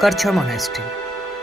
Karsha monastery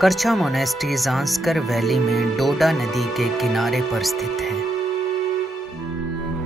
Karsha monastery Zanskar valley में डोडा नदी के किनारे पर स्थित है।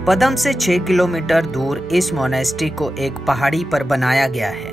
पदम से 6 किलोमीटर दूर इस मोनेस्ट्री को एक पहाड़ी पर बनाया गया है।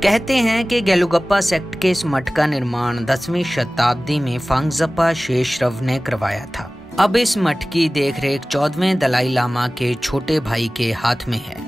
कहते हैं कि गेलुगप्पा सेक्ट के इस मठ का निर्माण 10वीं शताब्दी में फांगजप्पा शेषरव ने करवाया था। अब इस मठ की देखरेख चौदहवें दलाई लामा के छोटे भाई के हाथ में है।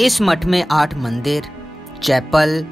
इस मठ में आठ मंदिर चैपल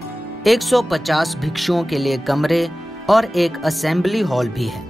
150 भिक्षुओं के लिए कमरे और एक असेंबली हॉल भी है।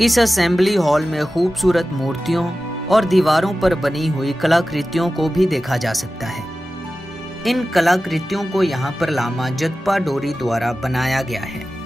इस असेंबली हॉल में खूबसूरत मूर्तियों और दीवारों पर बनी हुई कलाकृतियों को भी देखा जा सकता है। इन कलाकृतियों को यहाँ पर लामा जतपा डोरी द्वारा बनाया गया है।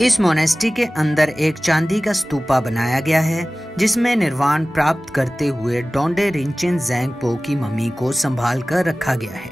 इस मोनेस्ट्री के अंदर एक चांदी का स्तूपा बनाया गया है, जिसमें निर्वाण प्राप्त करते हुए डोंडे रिंचिन जैंगपो की मम्मी को संभाल कर रखा गया है।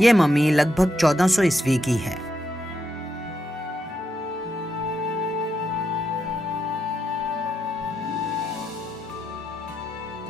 ये मम्मी लगभग 1400 ईस्वी की है।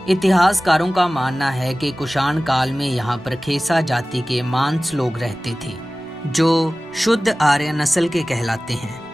इतिहासकारों का मानना है कि कुषाण काल में यहाँ पर खेसा जाति के मांस लोग रहते थे, जो शुद्ध आर्य नस्ल के कहलाते हैं।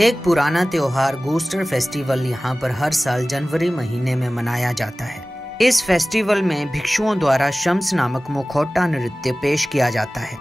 एक पुराना त्योहार गूस्टर फेस्टिवल यहाँ पर हर साल जनवरी महीने में मनाया जाता है। इस फेस्टिवल में भिक्षुओं द्वारा शम्स नामक मुखौटा नृत्य पेश किया जाता है।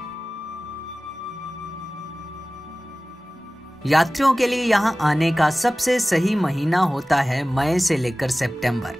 यात्रियों के लिए यहाँ आने का सबसे सही महीना होता है मई से लेकर सितंबर।